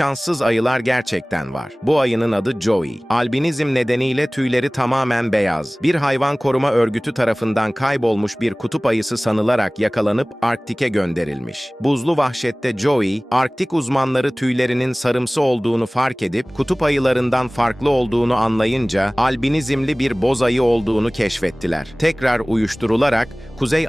şanssız ayılar gerçekten var. Bu ayının adı Joey. Albinizm nedeniyle tüyleri tamamen beyaz. Bir hayvan koruma örgütü tarafından kaybolmuş bir kutup ayısı sanılarak yakalanıp Arktik'e gönderilmiş. Buzlu vahşette Joey, Arktik uzmanları tüylerinin sarımsı olduğunu fark edip kutup ayılarından farklı olduğunu anlayınca albinizmli bir boz ayı olduğunu keşfettiler. Tekrar uyuşturularak Kuzey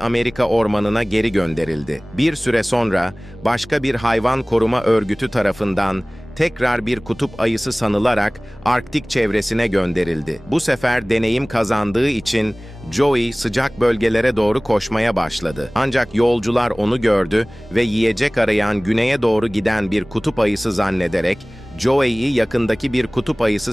Amerika ormanına geri gönderildi. Bir süre sonra başka bir hayvan koruma örgütü tarafından tekrar bir kutup ayısı sanılarak Arktik çevresine gönderildi. Bu sefer deneyim kazandığı için Joey sıcak bölgelere doğru koşmaya başladı. Ancak yolcular onu gördü ve yiyecek arayan güneye doğru giden bir kutup ayısı zannederek Joey'i yakındaki bir kutup ayısı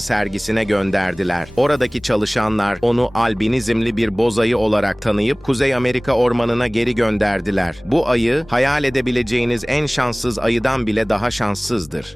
sergisine gönderdiler. Oradaki çalışanlar onu albinizmli bir bozayı olarak tanıyıp Kuzey Amerika ormanına geri gönderdiler. Bu ayı hayal edebileceğiniz en şanssız ayıdan bile daha şanssızdır.